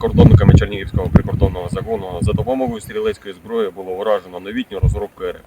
прикордонниками Чернігівського прикордонного загону за допомогою стрілецької зброї було уражено новітню розробку РФ,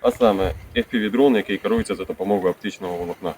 а саме FPV-дрон, який керується за допомогою оптичного волокна.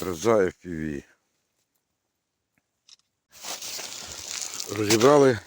Гроза FPV. Розібрали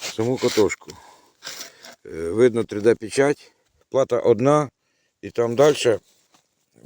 саму катушку. Е, Видно 3D-печать. Плата одна, і там далі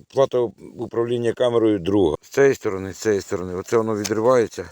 плата управління камерою друга. З цієї сторони, з цієї сторони. Оце воно відривається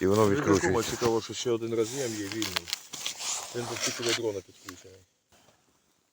і воно Відкручується. Цікаво, що ще один роз'єм є вільний. Він до дрона підключений.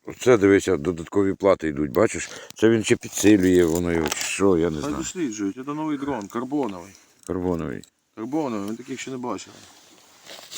Оце дивися, додаткові плати йдуть, бачиш? Це він чи підсилює воно його, чи що, я не знаю. досліджують, це новий дрон, карбоновий. Карбоновий. Карбоновий, ми таких ще не бачили.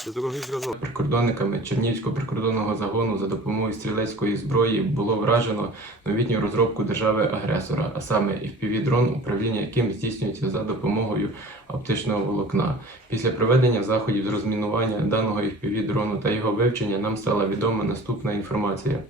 Дорогий зразок. Прикордонниками Чернігівського прикордонного загону за допомогою стрілецької зброї було вражено новітню розробку держави-агресора, а саме FPV-дрон, управління яким здійснюється за допомогою оптичного волокна. Після проведення заходів з розмінування даного FPV-дрону та його вивчення нам стала відома наступна інформація.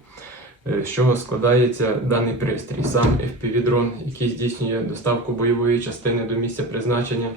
Е, З чого складається даний пристрій? Сам FPV-дрон, який здійснює доставку бойової частини до місця призначення,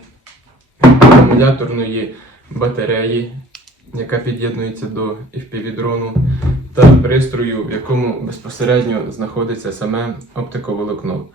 акумуляторної батареї, яка під'єднується до FPV-дрону, та пристрою, в якому безпосередньо знаходиться саме оптиковолокно.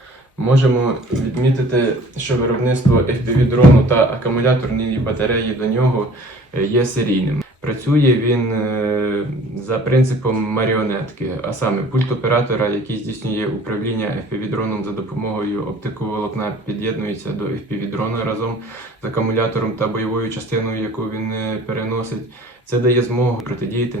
Можемо відмітити, що виробництво FPV-дрону та акумуляторної батареї до нього е, є серійним. Працює він е, за принципом маріонетки, а саме пульт оператора, який здійснює управління FPV-дроном за допомогою оптиковолокна, під'єднується до FPV-дрона разом з акумулятором та бойовою частиною, яку він е, переносить. Це дає змогу протидіяти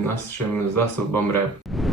нашим засобам РЕП.